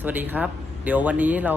สวัสดีครับ เดี๋ยววันนี้เรา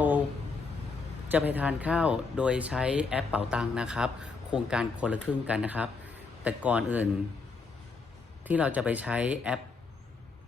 จะไปทานข้าวโดยใช้แอปเป๋าตังนะครับ โครงการคนละครึ่งกันนะครับ แต่ก่อนอื่น ที่เราจะไปใช้แอป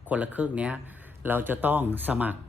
คนละครึ่งเนี้ย เราจะต้องสมัคร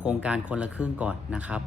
โครงการคนละครึ่งก่อนนะครับ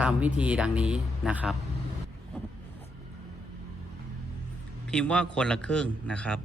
ตามวิธีดังนี้นะครับ พิมพ์ว่าคนละครึ่งนะครับ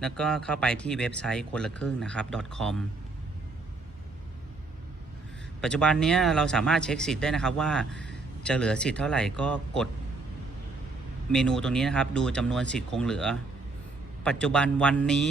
แล้วก็เข้าไปที่เว็บไซต์คนละครึ่งนะครับ .com ปัจจุบันนี้เราสามารถเช็คสิทธิ์ได้นะครับว่าจะเหลือสิทธิ์เท่าไหร่ก็กดเมนูตรงนี้นะครับ ดูจำนวนสิทธิ์คงเหลือ ปัจจุบันวันนี้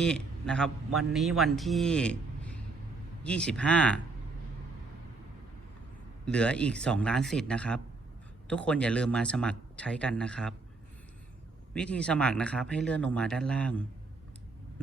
นะครับ วันนี้วันที่ 25 เหลืออีก 2 ล้านสิทธิ์นะครับ ทุกคนอย่าลืมมาสมัครใช้กันนะครับ วิธีสมัครนะครับให้เลื่อนลงมาด้านล่าง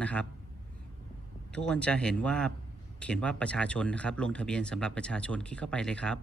นะครับ ทุกคนจะเห็นว่า เขียนว่าประชาชนนะครับ ลงทะเบียนสำหรับประชาชนคลิกเข้าไปเลยครับ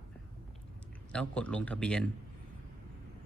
แล้วกดลงทะเบียน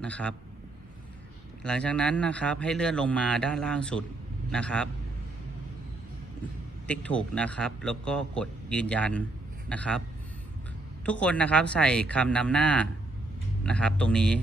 นะครับ หลังจากนั้นนะครับให้เลื่อนลงมาด้านล่างสุดนะครับ ติ๊กถูกนะครับ แล้วก็กดยืนยันนะครับ ทุกคนนะครับใส่คำนำหน้านะครับ ตรงนี้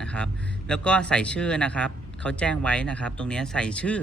นะครับ แล้วก็ใส่ชื่อนะครับเขาแจ้งไว้นะครับ ตรงนี้ใส่ชื่อ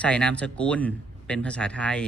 ใส่นามสกุลเป็นภาษาไทย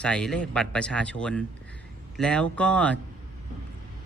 ใส่เลขบัตรประชาชน แล้วก็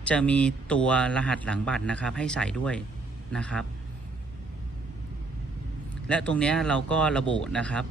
จะมีตัวรหัสหลังบัตรนะครับ ให้ใส่ด้วยนะครับ และตรงนี้เราก็ระบุนะครับ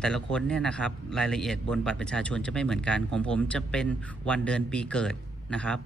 แต่ละคนเนี่ยนะครับรายละเอียดบนบัตรประชาชนจะไม่เหมือนกันของผมจะเป็นวันเดือนปีเกิดนะครับ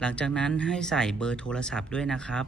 หลังจากนั้นให้ใส่เบอร์โทรศัพท์ด้วยนะครับ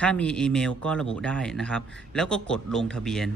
ถ้ามีอีเมลก็ระบุได้นะครับ แล้วก็กดลงทะเบียน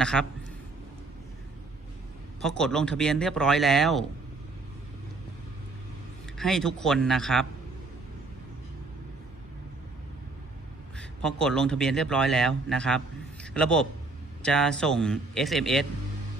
นะครับ พอกดลงทะเบียนเรียบร้อยแล้ว ให้ทุกคนนะครับ พอกดลงทะเบียนเรียบร้อยแล้วนะครับ ระบบจะส่ง SMS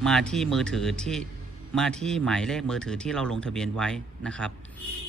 มาที่มือถือที่มาที่หมายเลขมือถือที่เราลงทะเบียนไว้นะครับ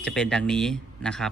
จะเป็นดังนี้นะครับ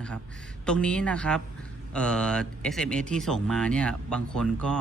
นะครับ ตรงนี้นะครับ เอ่อ SMS ที่ส่งมาเนี่ยบางคนก็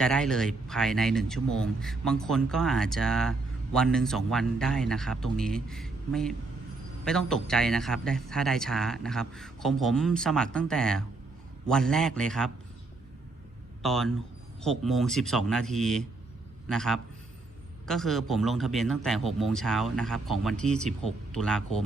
จะได้เลยภายในหนึ่งชั่วโมง บางคนก็อาจจะวันหนึ่งสองวันได้นะครับ ตรงนี้ไม่ไม่ต้องตกใจนะครับได้ถ้าได้ช้านะครับของผมสมัครตั้งแต่วันแรกเลยครับ ตอน6โมง12 นาทีนะครับ ก็คือผมลงทะเบียนตั้งแต่6โมงเช้านะครับ ของวันที่ 16 ตุลาคม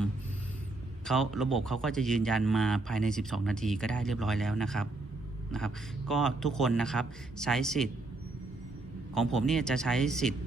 เขาระบบเขาก็จะยืนยันมาภายใน 12 นาทีก็ได้เรียบร้อยแล้วนะครับนะครับ ก็ทุกคนนะครับใช้สิทธิ์ ของผมเนี่ยจะใช้สิทธิ์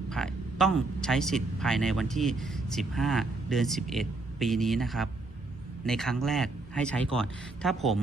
ต้องใช้สิทธิ์ภายในวันที่ 15 เดือน 11 ปีนี้นะครับ ในครั้งแรกให้ใช้ก่อน ถ้าผม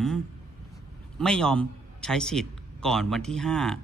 ไม่ยอมใช้สิทธิ์ก่อนวันที่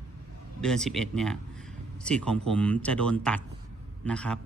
5 เดือน 11 เนี่ยสิทธิ์ของผมจะโดนตัดนะครับ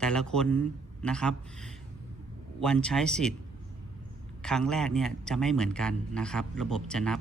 แต่ละคนนะครับ วันใช้สิทธิ์ ครั้งแรกเนี่ยจะไม่เหมือนกันนะครับ ระบบจะนับ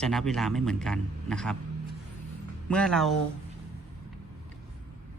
จะนับเวลาไม่เหมือนกันนะครับ เมื่อเรา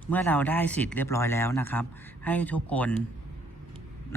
เมื่อเราได้สิทธิ์เรียบร้อยแล้วนะครับ ให้ทุกคน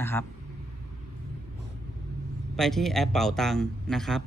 นะครับ ไปที่แอปเป่าตังนะครับ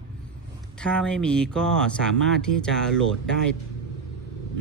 ถ้าไม่มีก็สามารถที่จะโหลดได้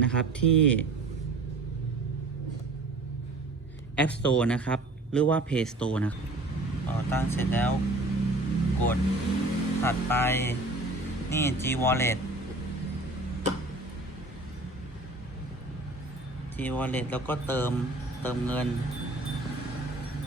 นะครับที่ App Store นะครับ หรือว่า Play Store นะครับ ตั้งเสร็จแล้ว กดถัดไป นี่ G Wallet G Wallet แล้วก็เติมเติมเงิน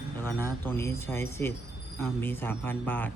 เดี๋ยวนะ ตรงนี้ใช้สิทธิ์อ่ามี3,000บาท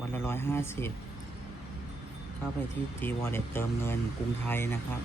วันละร้อยห้าสิบเข้าไปที่ G Wallet เติมเงินกรุงไทยนะครับ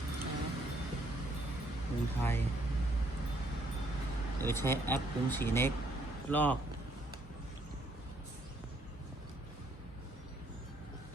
กรุงไทย หรือใช้แอปกรุงศรีเน็กลอก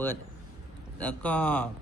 เปิด แล้วก็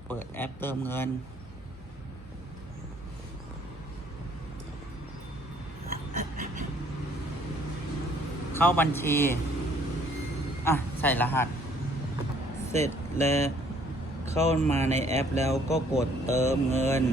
เปิดแอปเติมเงิน เข้าบัญชี อะ ใส่รหัส เสร็จแล้วเข้ามาในแอปแล้วก็กดเติมเงิน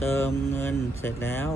เติมเงินเสร็จแล้ว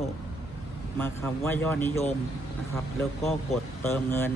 มาคำว่ายอดนิยมนะครับ แล้วก็กดเติมเงิน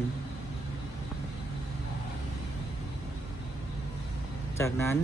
จากนั้น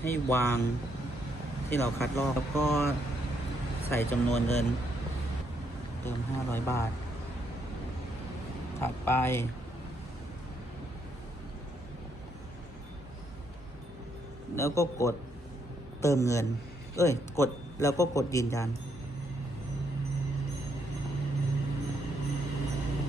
ให้วางที่เราคัดลอกแล้วก็ใส่จำนวนเงิน เติม 500 บาท ถัดไป แล้วก็กดเติมเงิน เอ้ย กดแล้วก็กดยืนยัน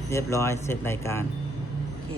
เรียบร้อยเสร็จรายการ โอเค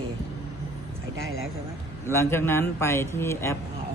ใส่ได้แล้วใช่ไหมหลังจากนั้นไปที่แอปอ๋อ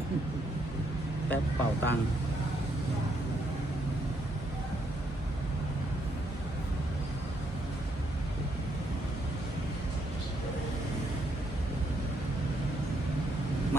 แอปเป่าตังค์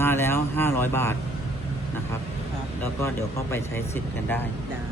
มาแล้ว 500 บาทนะครับ ครับแล้วก็เดี๋ยวเข้าไปใช้สิทธิ์กันได้ ได้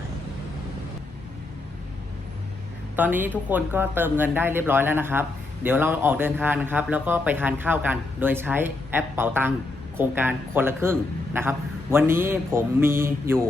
ตอนนี้ทุกคนก็เติมเงินได้เรียบร้อยแล้วนะครับ เดี๋ยวเราออกเดินทางนะครับ แล้วก็ไปทานข้าวกัน โดยใช้แอปเป๋าตังโครงการคนละครึ่งนะครับ วันนี้ผมมีอยู่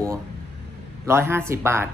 150 บาท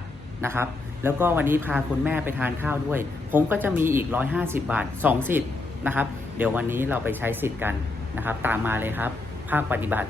นะครับ แล้วก็วันนี้พาคุณแม่ไปทานข้าวด้วย ผมก็จะมีอีก 150 บาท 2 สิทธิ์นะครับ เดี๋ยววันนี้เราไปใช้สิทธิ์กันนะครับ ตามมาเลยครับ ภาคปฏิบัติ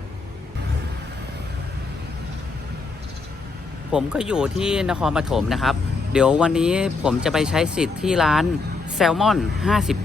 ผมก็อยู่ที่นครปฐมนะครับ เดี๋ยววันนี้ผมจะไปใช้สิทธิ์ที่ร้านแซลมอน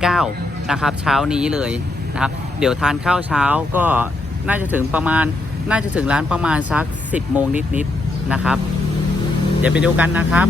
59 นะครับ เช้านี้เลยนะครับ เดี๋ยวทานข้าวเช้าก็น่าจะถึงประมาณ น่าจะถึงร้านประมาณสัก 10 โมงนิดๆนะครับ เดี๋ยวไปดูกันนะครับ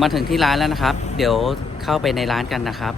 มาถึงที่ร้านแล้วนะครับ เดี๋ยวเข้าไปในร้านกันนะครับ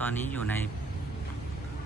ตอนนี้อยู่ใน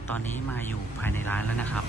ตอนนี้มาอยู่ภายในร้านแล้วนะครับ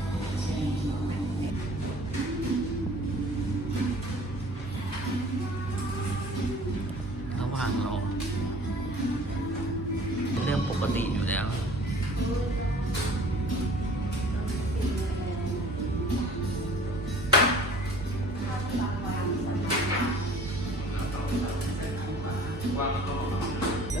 แล้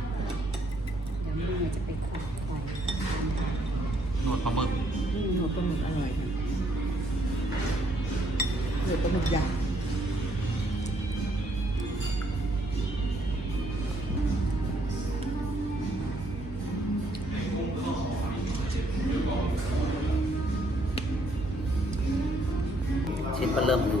ชิ้นปลาเริ่มดู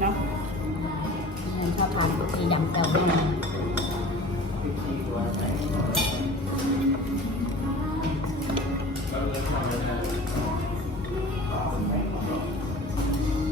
เนาะชอบทานมียำแซลมอน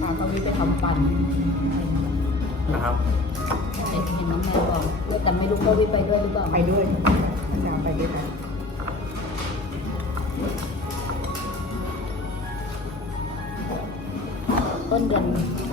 พาเขาวิไปทำฟันนะครับเห็นน้องแม่บอกแต่ไม่รู้ว่าวิไปด้วยหรือเปล่าไปด้วยน้ำไปด้วยกัน ต้นเดือน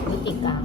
พฤศจิกา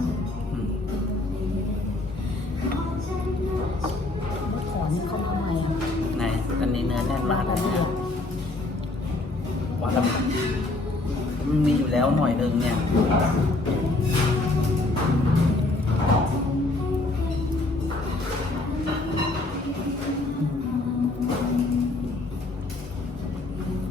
ถอนเข้ามาใหม่อะไหนอันนี้เนื้อแน่นมากเลยเนี่เนี่ยยหวาแล้วมันมีอยู่แล้วหน่อยนึงเนี่ย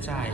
จะจ่าย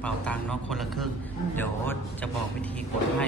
เป่าตังค์เนาะคนละครึ่ง เดี๋ยวจะบอกวิธีกดให้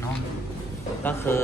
เนาะก็คือ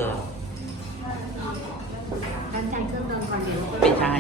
การจ่ายเครื่องดองก่อนเดี๋ยวไม่ใช่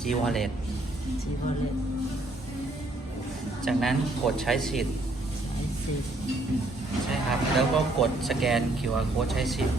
G Wallet ชีวอลเล็ตจากนั้นกดใช้สิทธิ์ไอซีใช่ครับ แล้วก็กดสแกน QR code ใช้สิทธิ์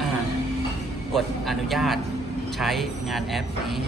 อ่ากดอนุญาตใช้งานแอปนี้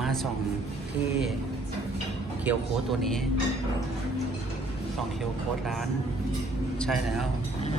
มาส่องที่เคียวโค้ดตัวนี้ส่องเคียวโค้ดร้าน ใช่แล้ว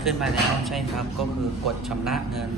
ขึ้นมาแล้วใช่ครับก็คือกดชำระเงิน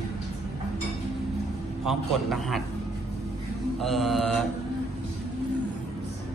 พร้อมกดรหัส เอ่อ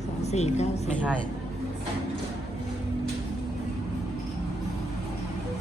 สองสี่เก้าสี่ไม่ใช่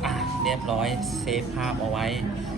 อะเรียบร้อยเซฟภาพเอาไว้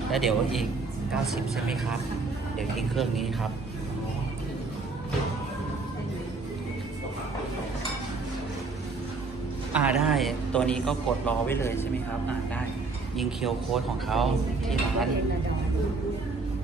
แล้วเดี๋ยวอีก 90 ใช่ไหมครับ เดี๋ยวทิ้งเครื่องนี้ครับ อ่าได้ตัวนี้ก็กดรอไว้เลยใช่ไหมครับ อ่าได้ ยิงเคียวโค้ดของเขาที่ร้าน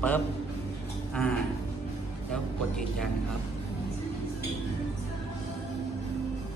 ปึ๊บอ่า แล้วกดยืนยันครับ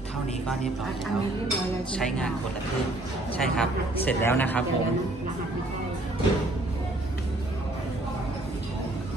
เท่านี้ก็เรียบร้อยอันแล้วนี้เรียบร้อยแล้วใช้งานคนละครึ่งใช่ครับ เสร็จแล้วนะครับผมรหัสไม่ใช่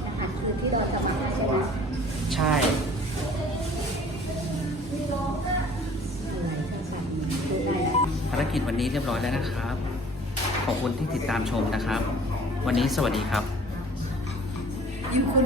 รหัสคือที่เรา รกิจวันนี้เรียบร้อยแล้วนะครับ ขอบคุณที่ติดตามชมนะครับ วันนี้สวัสดีครับ